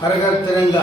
ಹರಗರ್ ತಿರಂಗ.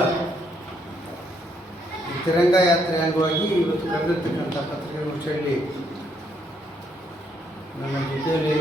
ಈ ತಿರಂಗ ಯಾತ್ರೆ ಅಂಗವಾಗಿ ಇವತ್ತು ಕರೆದಿರ್ತಕ್ಕಂಥ ಪತ್ರಿಕಾಗೋಷ್ಠಿಯಲ್ಲಿ ನನ್ನ ಜೊತೆಯಲ್ಲಿ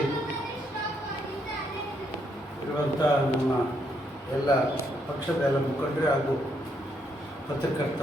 ಇರುವಂಥ ನಮ್ಮ ಎಲ್ಲ ಪಕ್ಷದ ಎಲ್ಲ ಮುಖಂಡರು ಹಾಗೂ ಪತ್ರಕರ್ತ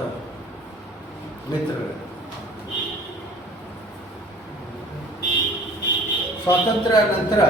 ಮಿತ್ರರು. ಸ್ವಾತಂತ್ರ್ಯ ನಂತರ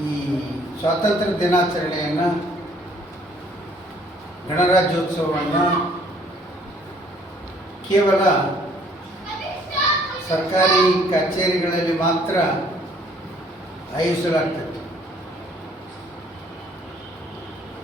ಈ ಸ್ವಾತಂತ್ರ್ಯ ದಿನಾಚರಣೆಯನ್ನು ಗಣರಾಜ್ಯೋತ್ಸವವನ್ನು ಕೇವಲ ಸರ್ಕಾರಿ ಕಚೇರಿಗಳಲ್ಲಿ ಮಾತ್ರ ಆಯೋಜಿಸಲಾಗ್ತದೆ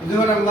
ಇದು ನಮ್ಮ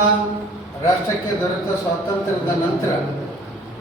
ರಾಷ್ಟ್ರಕ್ಕೆ ದೊರೆತ ಸ್ವಾತಂತ್ರ್ಯದ ನಂತರ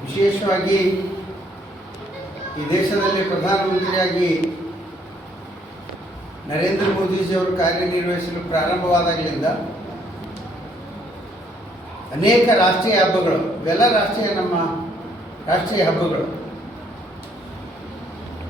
ವಿಶೇಷವಾಗಿ ಈ ದೇಶದಲ್ಲಿ ಪ್ರಧಾನಮಂತ್ರಿಯಾಗಿ ನರೇಂದ್ರ ಮೋದಿಜಿಯವರು ಕಾರ್ಯನಿರ್ವಹಿಸಲು ಪ್ರಾರಂಭವಾದಾಗಲಿಂದ ಅನೇಕ ರಾಷ್ಟ್ರೀಯ ಹಬ್ಬಗಳು, ಇವೆಲ್ಲ ರಾಷ್ಟ್ರೀಯ ನಮ್ಮ ರಾಷ್ಟ್ರೀಯ ಹಬ್ಬಗಳು.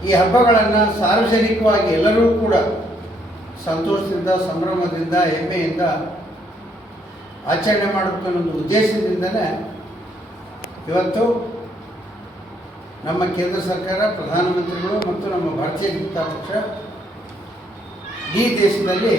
ಈ ಹಬ್ಬಗಳನ್ನು ಸಾರ್ವಜನಿಕವಾಗಿ ಎಲ್ಲರೂ ಕೂಡ ಸಂತೋಷದಿಂದ, ಸಂಭ್ರಮದಿಂದ, ಹೆಮ್ಮೆಯಿಂದ ಆಚರಣೆ ಮಾಡಬೇಕು ಅನ್ನೋ ಒಂದು ಉದ್ದೇಶದಿಂದಲೇ ಇವತ್ತು ನಮ್ಮ ಕೇಂದ್ರ ಸರ್ಕಾರ, ಪ್ರಧಾನಮಂತ್ರಿಗಳು ಮತ್ತು ನಮ್ಮ ಭಾರತೀಯ ಜನತಾ ಪಕ್ಷ ಈ ದೇಶದಲ್ಲಿ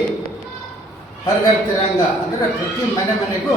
ಹರ್ಗರ್ ತಿರಂಗ ಅಂದರೆ ಪ್ರತಿ ಮನೆ ಮನೆಗೂ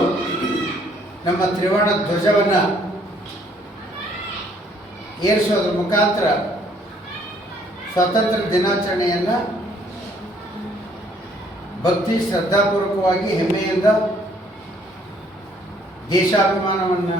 ನಮ್ಮ ತ್ರಿವರ್ಣ ಧ್ವಜವನ್ನು ಏರಿಸೋದ್ರ ಮುಖಾಂತರ ಸ್ವಾತಂತ್ರ್ಯ ದಿನಾಚರಣೆಯನ್ನು ಭಕ್ತಿ ಶ್ರದ್ಧಾಪೂರ್ವಕವಾಗಿ ಹೆಮ್ಮೆಯಿಂದ ದೇಶಾಭಿಮಾನವನ್ನು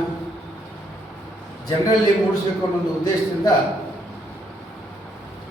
ಜನರಲ್ಲಿ ಮೂಡಿಸಬೇಕು ಅನ್ನೋ ಉದ್ದೇಶದಿಂದ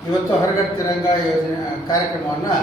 ಇವತ್ತು ಹೊರಗಡೆ ತಿರಂಗ ಯೋಜನೆ, ಕಾರ್ಯಕ್ರಮವನ್ನು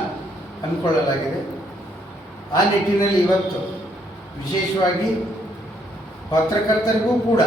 ಹಮ್ಮಿಕೊಳ್ಳಲಾಗಿದೆ. ಆ ನಿಟ್ಟಿನಲ್ಲಿ ಇವತ್ತು ವಿಶೇಷವಾಗಿ ಪತ್ರಕರ್ತರಿಗೂ ಕೂಡ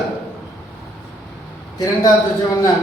ತಿರಂಗ ಧ್ವಜವನ್ನು,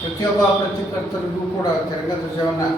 ಪ್ರತಿಯೊಬ್ಬ ಪತ್ರಕರ್ತರಿಗೂ ಕೂಡ ತಿರಂಗ ಧ್ವಜವನ್ನು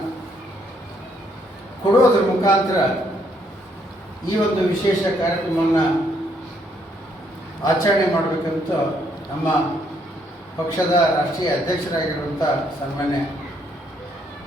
ಕೊಡೋದ್ರ ಮುಖಾಂತರ ಈ ಒಂದು ವಿಶೇಷ ಕಾರ್ಯಕ್ರಮವನ್ನು ಆಚರಣೆ ಮಾಡಬೇಕಂತ ನಮ್ಮ ಪಕ್ಷದ ರಾಷ್ಟ್ರೀಯ ಅಧ್ಯಕ್ಷರಾಗಿರುವಂಥ ಸನ್ಮಾನ್ಯ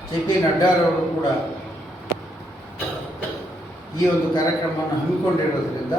ಜೆ ಪಿ ನಡ್ಡಾರವರು ಕೂಡ ಈ ಒಂದು ಕಾರ್ಯಕ್ರಮವನ್ನು ಹಮ್ಮಿಕೊಂಡಿರೋದ್ರಿಂದ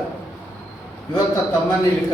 ಇವತ್ತು ತಮ್ಮನ್ನು ಇಲ್ಲಿ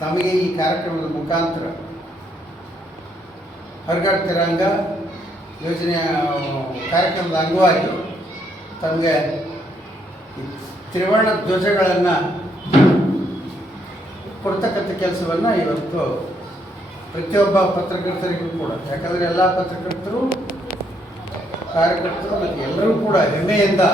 ತಮಗೆ ಈ ಕಾರ್ಯಕ್ರಮದ ಮುಖಾಂತರ ಹರ್ಗಡ್ ತಿರಂಗ ಯೋಜನೆಯ ಕಾರ್ಯಕ್ರಮದ ಅಂಗವಾಗಿ ತಮಗೆ ತ್ರಿವರ್ಣ ಧ್ವಜಗಳನ್ನು ಕೊಡ್ತಕ್ಕಂಥ ಕೆಲಸವನ್ನು ಇವತ್ತು ಪ್ರತಿಯೊಬ್ಬ ಪತ್ರಕರ್ತರಿಗೂ ಕೂಡ, ಯಾಕಂದರೆ ಎಲ್ಲ ಪತ್ರಕರ್ತರು, ಕಾರ್ಯಕರ್ತರು ಮತ್ತು ಎಲ್ಲರೂ ಕೂಡ ಹೆಮ್ಮೆಯಿಂದ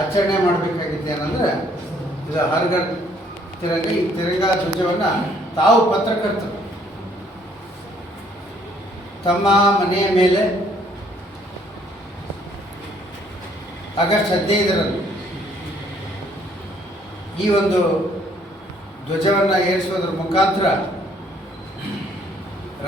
ಆಚರಣೆ ಮಾಡಬೇಕಾಗಿದ್ದು ಏನಂದರೆ, ಇದು ಹರ್ಗರ್ ತಿರಂಗ, ಈ ತಿರಂಗ ಧ್ವಜವನ್ನು ತಾವು ಪತ್ರಕರ್ತರು. ತಮ್ಮ ಮನೆಯ ಮೇಲೆ ಆಗಸ್ಟ್ ಹದಿನೈದರಲ್ಲಿ ಈ ಒಂದು ಧ್ವಜವನ್ನು ಏರಿಸುವುದರ ಮುಖಾಂತರ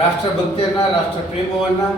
ರಾಷ್ಟ್ರಭಕ್ತಿಯನ್ನು ರಾಷ್ಟ್ರ ಪ್ರೇಮವನ್ನು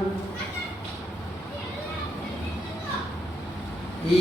ಈ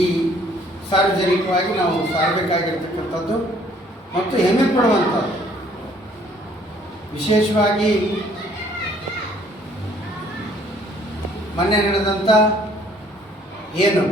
ಸಾರ್ವಜನಿಕವಾಗಿ ನಾವು ಸಾರಬೇಕಾಗಿರ್ತಕ್ಕಂಥದ್ದು ಮತ್ತು ಹೆಮ್ಮೆ ಪಡುವಂಥದ್ದು. ವಿಶೇಷವಾಗಿ ಮೊನ್ನೆ ನಡೆದಂಥ ಏನು?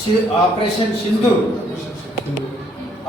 ಶಿ, ಆಪರೇಷನ್ ಸಿಂಧೂರ್.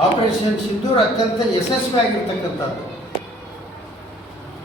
ಆಪರೇಷನ್ ಸಿಂಧೂರ್ ಅತ್ಯಂತ ಯಶಸ್ವಿಯಾಗಿರ್ತಕ್ಕಂಥದ್ದು.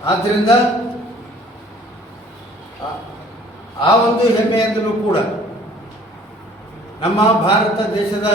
ಆದ್ದರಿಂದ ಆ- ಒಂದು ಹೆಮ್ಮೆಯಿಂದಲೂ ಕೂಡ ನಮ್ಮ ಭಾರತ ದೇಶದ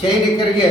ಸೈನಿಕರಿಗೆ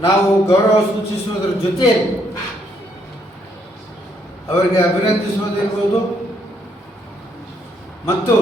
ನಾವು ಗೌರವ ಸೂಚಿಸುವುದರ ಜೊತೆ ಅವರಿಗೆ ಅಭಿನಂದಿಸುವುದಿರ್ಬೋದು ಮತ್ತು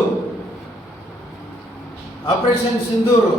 ಆಪರೇಷನ್ ಸಿಂಧೂರು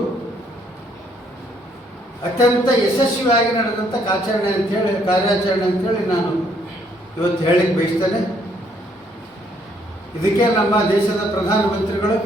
ಅತ್ಯಂತ ಯಶಸ್ವಿಯಾಗಿ ನಡೆದಂಥ ಕಾರ್ಯಾಚರಣೆ ಅಂತೇಳಿ ಕಾರ್ಯಾಚರಣೆ ಅಂತೇಳಿ ನಾನು ಇವತ್ತು ಹೇಳಿಕ್ಕೆ ಬಯಸ್ತೇನೆ. ಇದಕ್ಕೆ ನಮ್ಮ ದೇಶದ ಪ್ರಧಾನಮಂತ್ರಿಗಳು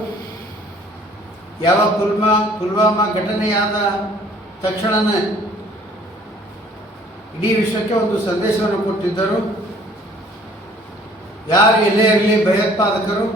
ಯಾವ ಪುಲ್ಮಾ, ಪುಲ್ವಾಮಾ ಘಟನೆಯಾದ ತಕ್ಷಣವೇ ಇಡೀ ವಿಶ್ವಕ್ಕೆ ಒಂದು ಸಂದೇಶವನ್ನು ಕೊಟ್ಟಿದ್ದರು. ಯಾರು ಎಲ್ಲೇ ಇರಲಿ ಭಯೋತ್ಪಾದಕರು,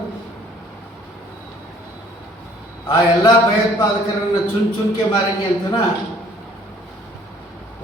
ಆ ಎಲ್ಲ ಭಯೋತ್ಪಾದಕರನ್ನು ಚುನ್ ಚುನ್ಕೆ ಮಾರಂಗಿ ಅಂತನ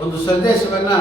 ಒಂದು ಸಂದೇಶವನ್ನು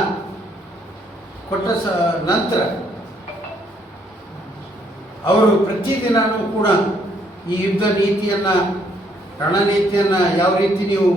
ಕೊಟ್ಟ ಸ ನಂತರ ಅವರು ಪ್ರತಿದಿನವೂ ಕೂಡ ಈ ಯುದ್ಧ ನೀತಿಯನ್ನು, ರಣನೀತಿಯನ್ನು ಯಾವ ರೀತಿ ನೀವು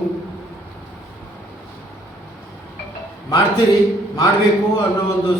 ಮಾಡ್ತೀರಿ, ಮಾಡಬೇಕು ಅನ್ನೋ ಒಂದು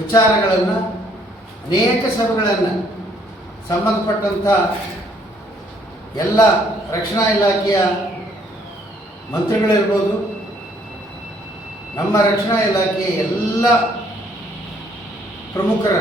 ವಿಚಾರಗಳನ್ನು, ಅನೇಕ ಸಭೆಗಳನ್ನು ಸಂಬಂಧಪಟ್ಟಂಥ ಎಲ್ಲ ರಕ್ಷಣಾ ಇಲಾಖೆಯ ಮಂತ್ರಿಗಳಿರ್ಬೋದು, ನಮ್ಮ ರಕ್ಷಣಾ ಇಲಾಖೆ ಎಲ್ಲ ಪ್ರಮುಖರ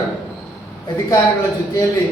ಅಧಿಕಾರಿಗಳ ಜೊತೆಯಲ್ಲಿ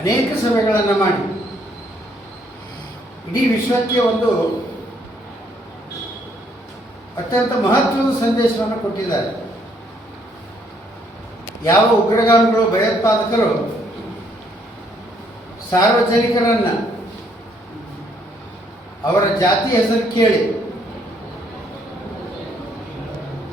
ಅನೇಕ ಸಭೆಗಳನ್ನು ಮಾಡಿ, ಇಡೀ ವಿಶ್ವಕ್ಕೆ ಒಂದು ಅತ್ಯಂತ ಮಹತ್ವದ ಸಂದೇಶವನ್ನು ಕೊಟ್ಟಿದ್ದಾರೆ. ಯಾವ ಉಗ್ರಗಾಮಿಗಳು ಭಯೋತ್ಪಾದಕರು ಸಾರ್ವಜನಿಕರನ್ನು ಅವರ ಜಾತಿ ಹೆಸರು ಕೇಳಿ.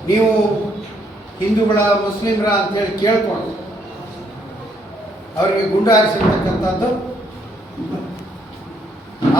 ನೀವು ಹಿಂದೂಗಳ ಮುಸ್ಲಿಮರ ಅಂತೇಳಿ ಕೇಳ್ಕೊಂಡು ಅವರಿಗೆ ಗುಂಡು ಹಾರಿಸಿರ್ತಕ್ಕಂಥದ್ದು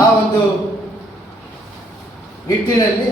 ಆ ಒಂದು ನಿಟ್ಟಿನಲ್ಲಿ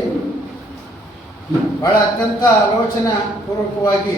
ಬಹಳ ಅತ್ಯಂತ ಆಲೋಚನಾ ಪೂರ್ವಕವಾಗಿ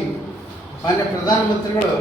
ಮಾನ್ಯ ಪ್ರಧಾನಮಂತ್ರಿಗಳು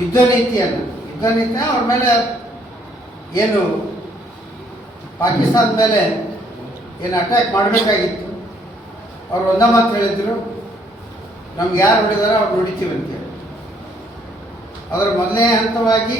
ಯುದ್ಧ ನೀತಿಯನ್ನು, ಯುದ್ಧ ನೀತಿಯ ಅವ್ರ ಮೇಲೆ ಏನು ಪಾಕಿಸ್ತಾನದ ಮೇಲೆ ಏನು ಅಟ್ಯಾಕ್ ಮಾಡಬೇಕಾಗಿತ್ತು. ಅವ್ರು ಒಂದೇ ಮಾತು ಹೇಳಿದ್ರು, ನಮ್ಗೆ ಯಾರು ಹೊಡಿದಾರೋ ಅವ್ರು ಹೊಡಿತೀವಿ ಅದರ ಮೊದಲನೇ ಹಂತವಾಗಿ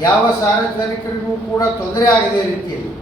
ಯಾವ ಸಾರ್ವಜನಿಕರಿಗೂ ಕೂಡ ತೊಂದರೆ ಆಗದೆ ರೀತಿಯಲ್ಲಿ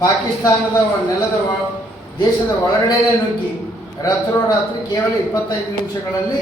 ಪಾಕಿಸ್ತಾನದ ನೆಲದ ದೇಶದ ಒಳಗಡೆನೇ ನುಗ್ಗಿ ರಾತ್ರೋರಾತ್ರಿ ಕೇವಲ ಇಪ್ಪತ್ತೈದು ನಿಮಿಷಗಳಲ್ಲಿ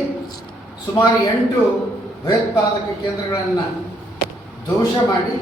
ಸುಮಾರು ಎಂಟು ಭಯೋತ್ಪಾದಕ ಕೇಂದ್ರಗಳನ್ನು ಧ್ವಂಸ ಮಾಡಿ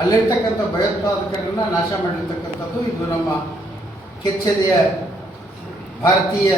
ಅಲ್ಲಿರ್ತಕ್ಕಂಥ ಭಯೋತ್ಪಾದಕರನ್ನು ನಾಶ ಮಾಡಿರ್ತಕ್ಕಂಥದ್ದು ಇದು ನಮ್ಮ ಕೆಚ್ಚೆದೆಯ ಭಾರತೀಯ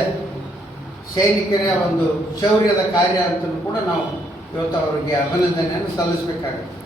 ಸೈನಿಕರ ಒಂದು ಶೌರ್ಯದ ಕಾರ್ಯ ಅಂತಲೂ ಕೂಡ ನಾವು ಇವತ್ತು ಅವರಿಗೆ ಅಭಿನಂದನೆಯನ್ನು ಸಲ್ಲಿಸಬೇಕಾಗುತ್ತೆ.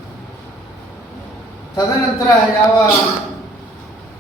ತದನಂತರ ಯಾವ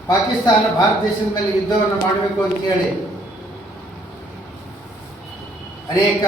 ಪಾಕಿಸ್ತಾನ ಭಾರತ ದೇಶದ ಮೇಲೆ ಯುದ್ಧವನ್ನು ಮಾಡಬೇಕು ಅಂತೇಳಿ ಅನೇಕ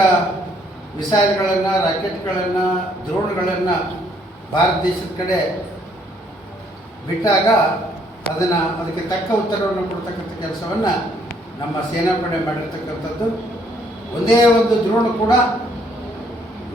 ಮಿಸೈಲ್ಗಳನ್ನು ರಾಕೆಟ್ಗಳನ್ನು ಡ್ರೋನ್ಗಳನ್ನು ಭಾರತ ದೇಶದ ಕಡೆ ಬಿಟ್ಟಾಗ ಅದನ್ನು ಅದಕ್ಕೆ ತಕ್ಕ ಉತ್ತರವನ್ನು ಕೊಡ್ತಕ್ಕಂಥ ಕೆಲಸವನ್ನು ನಮ್ಮ ಸೇನಾಪಡೆ ಮಾಡಿರ್ತಕ್ಕಂಥದ್ದು. ಒಂದೇ ಒಂದು ದ್ರೋಣ ಕೂಡ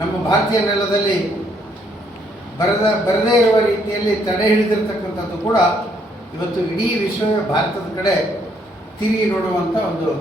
ನಮ್ಮ ಭಾರತೀಯ ನೆಲದಲ್ಲಿ ಬರದ, ಬರದೇ ಇರುವ ರೀತಿಯಲ್ಲಿ ತಡೆ ಹಿಡಿದಿರ್ತಕ್ಕಂಥದ್ದು ಕೂಡ ಇವತ್ತು ಇಡೀ ವಿಶ್ವವೇ ಭಾರತದ ಕಡೆ ತಿರುಗಿ ನೋಡುವಂಥ ಒಂದು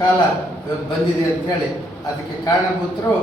ಕಾಲ ಇವತ್ತು ಬಂದಿದೆ ಅಂತೇಳಿ ಅದಕ್ಕೆ ಕಾರಣಭೂತರು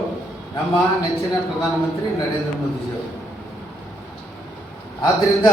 ನಮ್ಮ ನೆಚ್ಚಿನ ಪ್ರಧಾನಮಂತ್ರಿ ನರೇಂದ್ರ ಮೋದಿಜಿಯವರು. ಆದ್ದರಿಂದ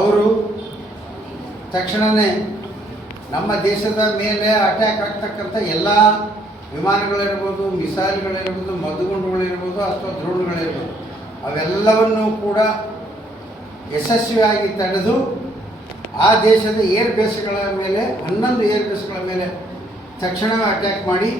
ಅವರು ತಕ್ಷಣವೇ ನಮ್ಮ ದೇಶದ ಮೇಲೆ ಅಟ್ಯಾಕ್ ಆಗ್ತಕ್ಕಂಥ ಎಲ್ಲ ವಿಮಾನಗಳಿರ್ಬೋದು, ಮಿಸೈಲ್ಗಳಿರ್ಬೋದು, ಮದ್ದುಗುಂಡುಗಳಿರ್ಬೋದು ಅಥವಾ ದ್ರೋಣ್ಗಳಿರ್ಬೋದು ಅವೆಲ್ಲವನ್ನೂ ಕೂಡ ಯಶಸ್ವಿಯಾಗಿ ತಡೆದು ಆ ದೇಶದ ಏರ್ ಬೇಸ್ಗಳ ಮೇಲೆ, ಹನ್ನೊಂದು ಏರ್ ಬೇಸ್ಗಳ ಮೇಲೆ ತಕ್ಷಣವೇ ಅಟ್ಯಾಕ್ ಮಾಡಿ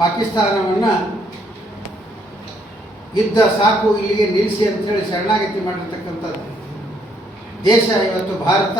ಪಾಕಿಸ್ತಾನವನ್ನು ಯುದ್ಧ ಸಾಕು ಇಲ್ಲಿಗೆ ನಿಲ್ಲಿಸಿ ಅಂತೇಳಿ ಶರಣಾಗತಿ ಮಾಡಿರ್ತಕ್ಕಂಥದ್ದು. ದೇಶ ಇವತ್ತು ಭಾರತ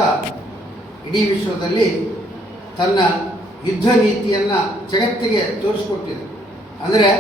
ಇಡೀ ವಿಶ್ವದಲ್ಲಿ ತನ್ನ ಯುದ್ಧ ನೀತಿಯನ್ನು ಜಗತ್ತಿಗೆ ತೋರಿಸ್ಕೊಟ್ಟಿದೆ. ಅಂದರೆ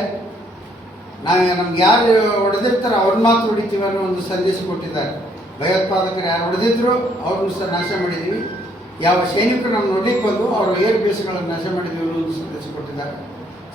ನಾವು ನಮ್ಗೆ ಯಾರು ಹೊಡೆದಿರ್ತಾರೋ ಅವ್ರನ್ನ ಮಾತ್ರ ಹೊಡಿತೀವಿ ಅನ್ನೋ ಒಂದು ಸಂದೇಶ ಕೊಟ್ಟಿದ್ದಾರೆ. ಭಯೋತ್ಪಾದಕರು ಯಾರು ಹೊಡೆದಿದ್ರು ಅವ್ರನ್ನ ಸಹ ನಾಶ ಮಾಡಿದ್ದೀವಿ ಯಾವ ಸೈನಿಕರು ನಮ್ಮ ನೋಡ್ಲಿಕ್ಕೆ ಬಂದು ಅವರ ಏರ್ ಬೇಸ್ಗಳನ್ನು ನಾಶ ಮಾಡಿದ್ದೀವಿ ಅನ್ನೋ ಒಂದು ಸಂದೇಶ ಕೊಟ್ಟಿದ್ದಾರೆ.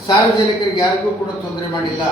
ಸಾರ್ವಜನಿಕರಿಗೆ ಯಾರಿಗೂ ಕೂಡ ತೊಂದರೆ ಮಾಡಿಲ್ಲ.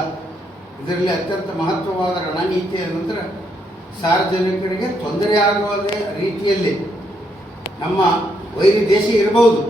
ಇದರಲ್ಲಿ ಅತ್ಯಂತ ಮಹತ್ವವಾದ ರಣನೀತಿ ಏನಂದ್ರೆ ಸಾರ್ವಜನಿಕರಿಗೆ ತೊಂದರೆ ಆಗುವ ರೀತಿಯಲ್ಲಿ ನಮ್ಮ ವೈರಿ ದೇಶ ಇರಬಹುದು,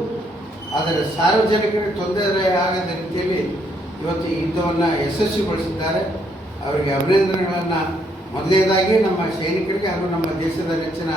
ಆದರೆ ಸಾರ್ವಜನಿಕರಿಗೆ ತೊಂದರೆ ಆಗದ ರೀತಿಯಲ್ಲಿ ಇವತ್ತು ಯುದ್ಧವನ್ನು ಯಶಸ್ವಿಗೊಳಿಸಿದ್ದಾರೆ. ಅವರಿಗೆ ಅಭಿನಂದನೆಗಳನ್ನು. ಮೊದಲನೇದಾಗಿ ನಮ್ಮ ಸೈನಿಕರಿಗೆ ಹಾಗೂ ನಮ್ಮ ದೇಶದ ನೆಚ್ಚಿನ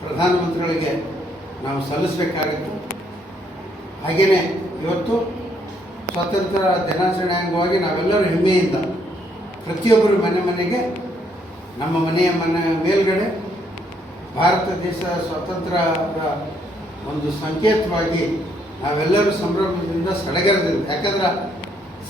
ಪ್ರಧಾನಮಂತ್ರಿಗಳಿಗೆ ನಾವು ಸಲ್ಲಿಸಬೇಕಾಗಿತ್ತು. ಹಾಗೆಯೇ ಇವತ್ತು ಸ್ವಾತಂತ್ರ್ಯ ದಿನಾಚರಣೆ ಅಂಗವಾಗಿ ನಾವೆಲ್ಲರೂ ಹೆಮ್ಮೆಯಿಂದ ಪ್ರತಿಯೊಬ್ಬರು ಮನೆ ಮನೆಗೆ, ನಮ್ಮ ಮನೆಯ ಮನೆ ಮೇಲ್ಗಡೆ ಭಾರತ ದೇಶ ಸ್ವಾತಂತ್ರ್ಯದ ಒಂದು ಸಂಕೇತವಾಗಿ ನಾವೆಲ್ಲರೂ ಸಂಭ್ರಮದಿಂದ ಸಡಗರದಿಂದ, ಯಾಕಂದ್ರೆ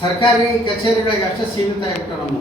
ಸರ್ಕಾರಿ ಕಚೇರಿಗಳಿಗೆ ಅಷ್ಟೇ ಸೀಮಿತ ಆಗಿಬಿಟ್ಟು ನಮ್ಮ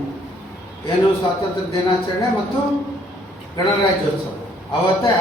ಏನು ಸ್ವಾತಂತ್ರ್ಯ ದಿನಾಚರಣೆ ಮತ್ತು ಗಣರಾಜ್ಯೋತ್ಸವ. ಅವತ್ತೇ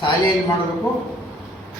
ಶಾಲೆಯಲ್ಲಿ ಮಾಡಬೇಕು,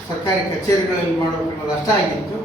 ಸರ್ಕಾರಿ ಕಚೇರಿಗಳಲ್ಲಿ ಮಾಡಬೇಕು ಅನ್ನೋದು ಅಷ್ಟೇ ಆಗಿತ್ತು.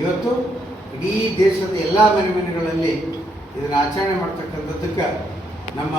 ಇವತ್ತು ಇಡೀ ದೇಶದ ಎಲ್ಲ ಮನೆ ಮನೆಗಳಲ್ಲಿ ಇದನ್ನು ಆಚರಣೆ ಮಾಡ್ತಕ್ಕಂಥದ್ದಕ್ಕೆ ನಮ್ಮ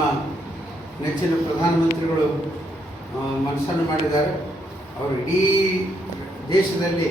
ನೆಚ್ಚಿನ ಪ್ರಧಾನಮಂತ್ರಿಗಳು ಮನಸ್ಸನ್ನು ಮಾಡಿದ್ದಾರೆ. ಅವರು ಇಡೀ ದೇಶದಲ್ಲಿ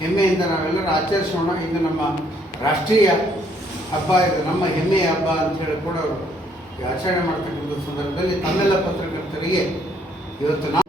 ಹೆಮ್ಮೆಯಿಂದ ನಾವೆಲ್ಲರೂ ಆಚರಿಸೋಣ. ಇದು ನಮ್ಮ ರಾಷ್ಟ್ರೀಯ ಹಬ್ಬ, ಇದು ನಮ್ಮ ಹೆಮ್ಮೆಯ ಹಬ್ಬ ಅಂತ ಹೇಳಿ ಕೂಡ ಅವರು ಆಚರಣೆ ಮಾಡ್ತಕ್ಕಂಥ ಸಂದರ್ಭದಲ್ಲಿ ತಮ್ಮೆಲ್ಲ ಪತ್ರಕರ್ತರಿಗೆ ಇವತ್ತು ನಾವು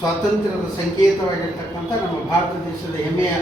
ಸ್ವಾತಂತ್ರ್ಯದ ಸಂಕೇತವಾಗಿರ್ತಕ್ಕಂಥ ನಮ್ಮ ಭಾರತ ದೇಶದ ಹೆಮ್ಮೆಯ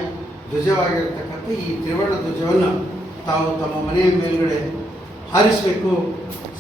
ಧ್ವಜವಾಗಿರ್ತಕ್ಕಂಥ ಈ ತ್ರಿವರ್ಣ ಧ್ವಜವನ್ನು ತಾವು ತಮ್ಮ ಮನೆಯ ಮೇಲ್ಗಡೆ ಹಾರಿಸಬೇಕು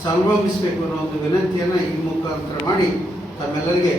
ಸಂಭ್ರಮಿಸಬೇಕು ಅನ್ನೋ ಒಂದು ವಿನಂತಿಯನ್ನು ಈ ಮುಖಾಂತರ ಮಾಡಿ ತಮ್ಮೆಲ್ಲರಿಗೆ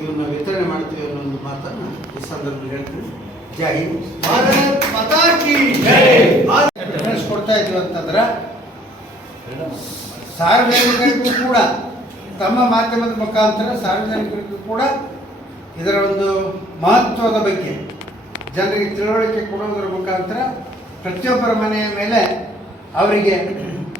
ಇವನ್ನ ವಿತರಣೆ ಮಾಡ್ತೀವಿ ಅನ್ನೋ ಒಂದು ಮಾತನ್ನು ಈ ಸಂದರ್ಭದಲ್ಲಿ ಹೇಳ್ತೀನಿ. ಜೈ ಹಿಂದ್. ಭಾರತ್ ಮಾತಾ ಕಿ ರೆಫರೆನ್ಸ್ ಕೊಡ್ತಾ ಇದ್ವಿ ಅಂತಂದ್ರೆ ಸಾರ್ವಜನಿಕರಿಗೂ ಕೂಡ ತಮ್ಮ ಮಾಧ್ಯಮದ ಮುಖಾಂತರ ಸಾರ್ವಜನಿಕರಿಗೂ ಕೂಡ ಇದರ ಒಂದು ಮಹತ್ವದ ಬಗ್ಗೆ ಜನರಿಗೆ ತಿಳುವಳಿಕೆ ಕೊಡೋದರ ಮುಖಾಂತರ ಪ್ರತಿಯೊಬ್ಬರ ಮನೆಯ ಮೇಲೆ ಅವರಿಗೆ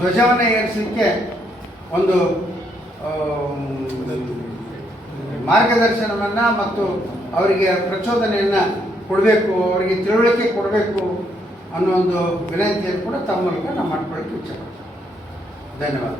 ಧ್ವಜವನ್ನು ಏರಿಸಲಿಕ್ಕೆ ಒಂದು ಮಾರ್ಗದರ್ಶನವನ್ನು ಮತ್ತು ಅವರಿಗೆ ಪ್ರಚೋದನೆಯನ್ನು ಕೊಡಬೇಕು, ಅವರಿಗೆ ತಿಳುವಳಿಕೆ ಕೊಡಬೇಕು ಅನ್ನೋ ಒಂದು ವಿನಂತಿಯನ್ನು ಕೂಡ ತಮ್ಮ ಮೂಲಕ ನಾವು ಮಾಡ್ಕೊಳ್ಳಿಕ್ಕೆ ಇಚ್ಛೆ ಧನ್ಯವಾದ.